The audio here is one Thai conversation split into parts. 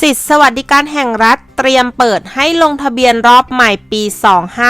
สิทธิสวัสดิการแห่งรัฐเตรียมเปิดให้ลงทะเบียนรอบใหม่ปี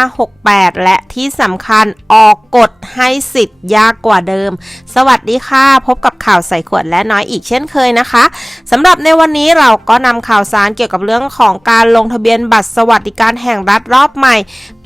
2568 และที่สำคัญออกกฎให้สิทธิ์ยากกว่าเดิม สวัสดีค่ะ พบกับข่าวใส่ขวดและน้อยอีกเช่นเคยนะคะสำหรับในวันนี้เราก็นำข่าวสารเกี่ยวกับเรื่องของการลงทะเบียนบัตรสวัสดิการแห่งรัฐรอบใหม่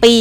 ปี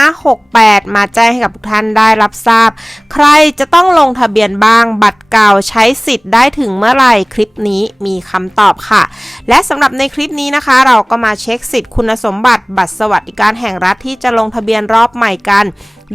2568 มาแจ้งให้กับทุกท่านได้รับทราบ ใครจะต้องลงทะเบียนบ้าง บัตรเก่าใช้สิทธิ์ได้ถึงเมื่อไหร่ คลิปนี้มีคำตอบค่ะ และสำหรับในคลิปนี้นะคะ เราก็มาเช็คสิทธิ์คุณสมบัติบัตรสวัสดิการแห่งรัฐที่จะลงทะเบียนรอบใหม่กัน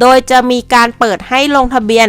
โดยจะมีการเปิดให้ลงทะเบียน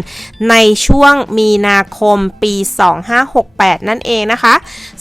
ในช่วงมีนาคมปี 2568 นั่นเองนะคะ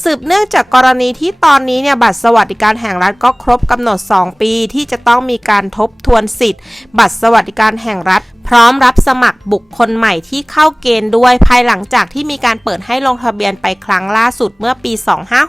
สืบเนื่องจากกรณีที่ตอนนี้เนี่ยบัตรสวัสดิการแห่งรัฐก็ครบกำหนด 2 ปีที่จะต้องมีการทบทวนสิทธิ์ บัตรสวัสดิการแห่งรัฐ พร้อมรับสมัครบุคคลใหม่ที่เข้าเกณฑ์ด้วยภายหลังจากที่มีการเปิดให้ลงทะเบียนไปครั้งล่าสุดเมื่อปี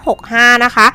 2565 นะคะ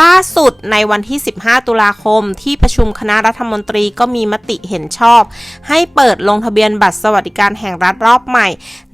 ล่าสุดในวันที่ 15 ตุลาคมที่ประชุมคณะรัฐมนตรีก็มีมติเห็นชอบ ให้เปิดลงทะเบียนบัตรสวัสดิการแห่งรัฐรอบใหม่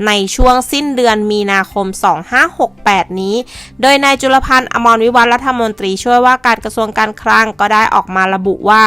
ในช่วงสิ้นเดือนมีนาคม 2568 นี้ โดยนายจุลพันธ์อมรวิวัฒรัฐมนตรีช่วยว่าการกระทรวงการคลังก็ได้ออกมาระบุว่า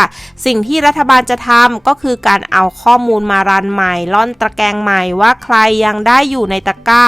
สิ่งที่รัฐบาลจะทำก็คือการเอาข้อมูลมารันใหม่ล่อนตะแกรงใหม่ว่าใครยังได้อยู่ในตะกร้า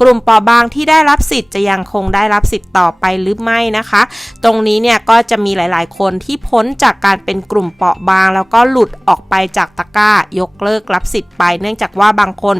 กลุ่มเปราะบางที่ได้รับสิทธิ์จะยังคงได้รับสิทธิ์ต่อไปหรือไม่นะคะ ตรงนี้เนี่ยก็จะมีหลาย ๆ คนที่พ้นจากการเป็นกลุ่มเปราะบาง แล้วก็หลุดออกไปจากตะกร้ายกเลิกรับสิทธิ์ไป เนื่องจากว่าบางคน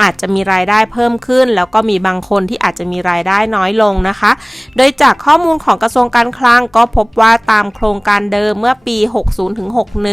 อาจจะมีรายได้เพิ่มขึ้น แล้วก็มีบางคนที่อาจจะมีรายได้น้อยลงนะคะ โดยจากข้อมูลของกระทรวงการคลังก็พบว่าตามโครงการเดิมเมื่อปี 60ถึง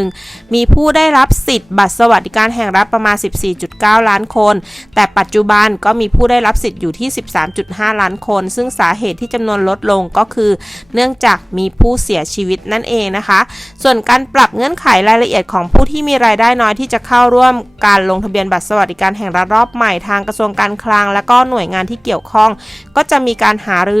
61 มีผู้ได้รับสิทธิ์บัตรสวัสดิการแห่งรัฐประมาณ 14.9 ล้านคน แต่ปัจจุบันก็มีผู้ได้รับสิทธิ์อยู่ที่ 13.5 ล้านคน ซึ่งสาเหตุที่จำนวนลดลงก็คือ เนื่องจากมีผู้เสียชีวิตนั่นเองนะคะ ส่วนการปรับเงื่อนไขรายละเอียดของผู้ที่มีรายได้น้อยที่จะเข้าร่วมการลงทะเบียนบัตรสวัสดิการแห่งรัฐรอบอบใหม่ทางกระทรวงการคลัง และก็หน่วยงานที่เกี่ยวข้อง ก็จะมีการหารื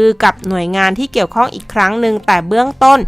อกับหน่วยงานที่เกี่ยวข้องอีกครั้งหนึ่งแต่เบื้องต้น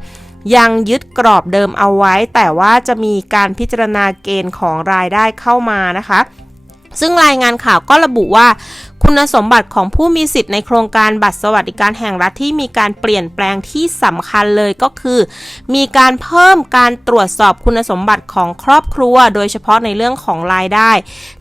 ยังยึดกรอบเดิมเอาไว้ แต่ว่าจะมีการพิจารณาเกณฑ์ของรายได้เข้ามานะคะ ซึ่งรายงานข่าวก็ระบุว่า คุณสมบัติของผู้มีสิทธิ์ในโครงการบัตรสวัสดิการแห่งรัฐที่มีการเปลี่ยนแปลงที่สำคัญเลยก็คือ มีการเพิ่มการตรวจสอบคุณสมบัติของครอบครัว โดยเฉพาะในเรื่องของรายได้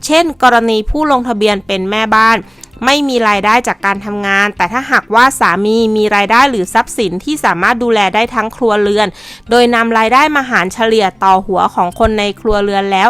เช่น กรณีผู้ลงทะเบียนเป็นแม่บ้าน ไม่มีรายได้จากการทำงาน แต่ถ้าหากว่าสามีมีรายได้หรือทรัพย์สินที่สามารถดูแลได้ทั้งครัวเรือน โดยนำรายได้มาหารเฉลี่ยต่อหัวของคนในครัวเรือนแล้ว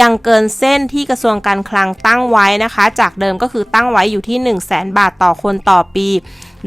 ยังเกินเส้นที่กระทรวงการคลังตั้งไว้นะคะ จากเดิมก็คือตั้งไว้อยู่ที่ 1 0 0 0 0แบาทต่อคนต่อปี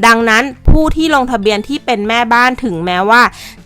ดังนั้นผู้ที่ลงทะเบียนที่เป็นแม่บ้านถึงแม้ว่า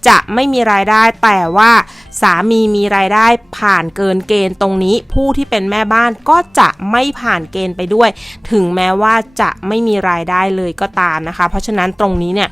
จะไม่มีรายได้แต่ว่า สามีมีรายได้ผ่านเกินเกณฑ์ตรงนี้ ผู้ที่เป็นแม่บ้านก็จะไม่ผ่านเกณฑ์ไปด้วย ถึงแม้ว่าจะไม่มีรายได้เลยก็ตามนะคะ เพราะฉะนั้นตรงนี้เนี่ย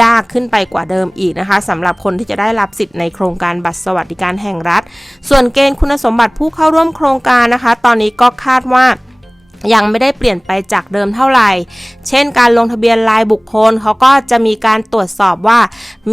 ยากขึ้นไปกว่าเดิมอีกนะคะสำหรับคนที่จะได้รับสิทธิ์ในโครงการบัตรสวัสดิการแห่งรัฐ ส่วนเกณฑ์คุณสมบัติผู้เข้าร่วมโครงการนะคะ ตอนนี้ก็คาดว่า ยังไม่ได้เปลี่ยนไปจากเดิมเท่าไหร่ เช่นการลงทะเบียนรายบุคคลเขาก็จะมีการตรวจสอบว่า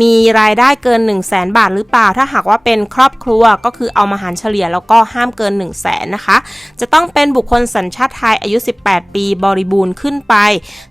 มีรายได้เกิน 1 0 0 0 0แบาทหรือเปล่า ถ้าหากว่าเป็นครอบครัวก็คือเอามาหารเฉลี่ยแล้วก็ห้ามเกิน 1 0 0 0 0แสนนะคะ จะต้องเป็นบุคคลสัญชาติไทยอายุ 18 ปีบริบูรณ์ขึ้นไป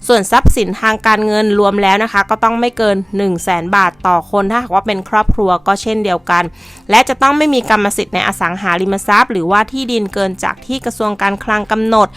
ส่วนทรัพย์สินทางการเงินรวมแล้วนะคะ ก็ต้องไม่เกิน 1 0 0 0 0แบาทต่อคน ถ้าหากว่าเป็นครอบครัวก็เช่นเดียวกัน และจะต้องไม่มีกรรมสิทธิ์ในอสังหาริมทรัพย์ หรือว่าที่ดินเกินจากที่กระทรวงการคลังกำหนด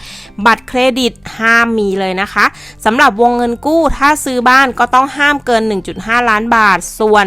บัตรเครดิตห้ามมีเลยนะคะสำหรับวงเงินกู้ถ้าซื้อบ้านก็ต้องห้ามเกิน 1.5 ล้านบาท ส่วน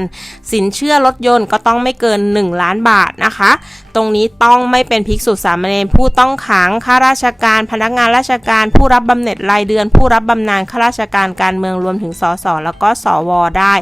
สินเชื่อรถยนต์ก็ต้องไม่เกิน 1 ล้านบาทนะคะ ตรงนี้ต้องไม่เป็นภิกษุสามเณรผู้ต้องขังข้าราชการ พนักงานราชการ ผู้รับบำเหน็จรายเดือน ผู้รับบำนาญข้าราชการการเมืองรวมถึงสสแล้วก็สวได้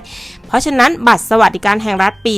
เพราะฉะนั้นบัตรสวัสดิการแห่งรัฐปี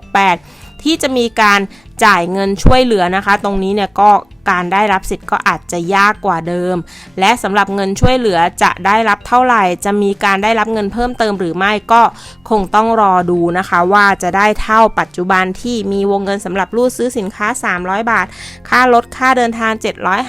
2568 ที่จะมีการจ่ายเงินช่วยเหลือนะคะ ตรงนี้เนี่ยก็ การได้รับสิทธิ์ก็อาจจะยากกว่าเดิม และสำหรับเงินช่วยเหลือจะได้รับเท่าไหร่ จะมีการได้รับเงินเพิ่มเติมหรือไม่ก็คงต้องรอดูนะคะ ว่าจะได้เท่าปัจจุบันที่มีวงเงินสำหรับรูดซื้อสินค้า 300 บาท ค่ารถค่าเดินทาง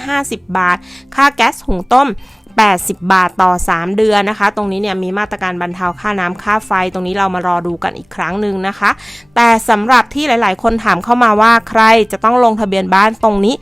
750 บาท ค่าแก๊สหุงต้ม80 บาทต่อ 3 เดือนนะคะ ตรงนี้เนี่ยมีมาตรการบรรเทาค่าน้ำค่าไฟ ตรงนี้เรามารอดูกันอีกครั้งหนึ่งนะคะ แต่สำหรับที่หลาย ๆ คนถามเข้ามาว่าใครจะต้องลงทะเบียนบ้านตรงนี้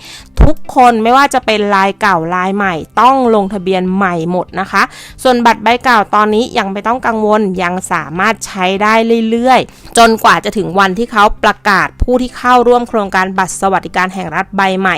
ทุกคนไม่ว่าจะเป็นลายเก่าลายใหม่ ต้องลงทะเบียนใหม่หมดนะคะ ส่วนบัตรใบเก่าตอนนี้ยังไม่ต้องกังวลยังสามารถใช้ได้เรื่อยๆ จนกว่าจะถึงวันที่เขาประกาศผู้ที่เข้าร่วมโครงการบัตรสวัสดิการแห่งรัฐใบใหม่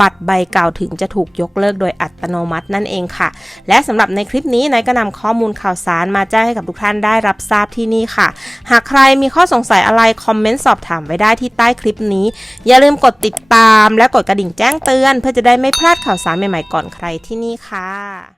บัตรใบเก่าถึงจะถูกยกเลิกโดยอัตโนมัตินั่นเองค่ะ และสำหรับในคลิปนี้นายก็นำข้อมูลข่าวสารมาแจ้งให้กับทุกท่านได้รับทราบที่นี่ค่ะ หากใครมีข้อสงสัยอะไรคอมเมนต์สอบถามไว้ได้ที่ใต้คลิปนี้ อย่าลืมกดติดตามและกดกระดิ่งแจ้งเตือนเพื่อจะได้ไม่พลาดข่าวสารใหม่ๆก่อนใครที่นี่ค่ะ